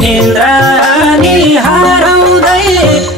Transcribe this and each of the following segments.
निन्द्रा नि हराउँदै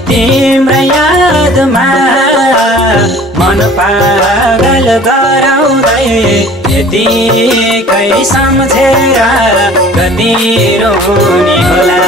तिम्रो यादमा मन पागल गराउँदै यतिकै सम्झेर कति रोनी होला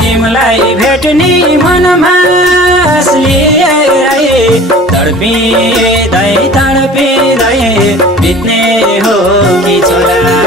तिमीलाई भेट्ने मनमा तडपिँदै तडपिँदै बित्ने हो कि छोरा।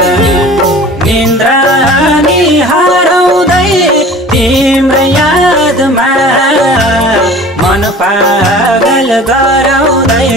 गराउँदै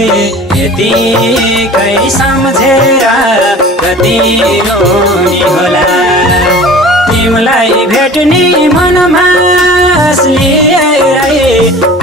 यतिकै सम्झेर कति रोनी होला तिमीलाई भेट्ने मनमा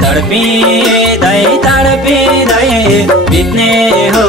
तडपिँदै तडपिँदै बित्ने हो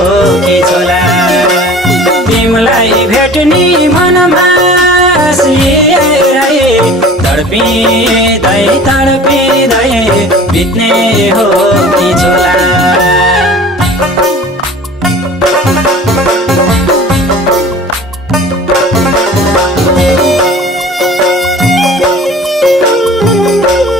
कि छोला तिमीलाई भेट्ने मनमा तडपिँदै तडपिँदै बित्ने हो कि छोला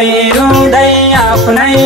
रुँदै आफ्नै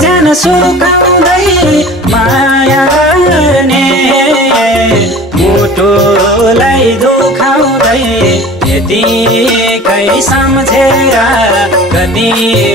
ज्यान सुकाउँदै माया गर्ने। मुटुलाई दुखाउँदै यतिकै सम्झेर कति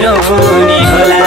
रोनी होला।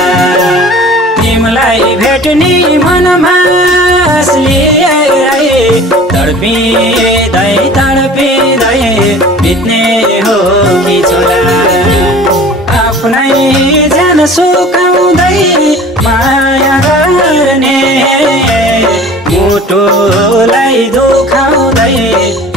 तिमीलाई भेट्ने मनमा तडपिँदै तडपिँदै बित्ने हो कि छोरा? सुकाउँदै माया गर्ने मुटुलाई दुखाउँदै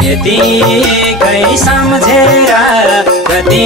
यतिकै सम्झेर कति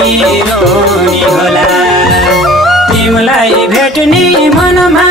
रोनी होला। तिमीलाई भेट्ने मनमा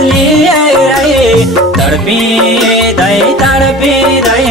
लिएरै तडपिँदै तडपिँदै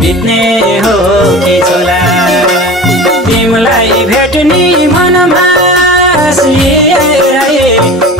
बित्ने हो।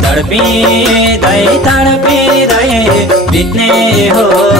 तडपिँदै तडपिँदै बित्ने हो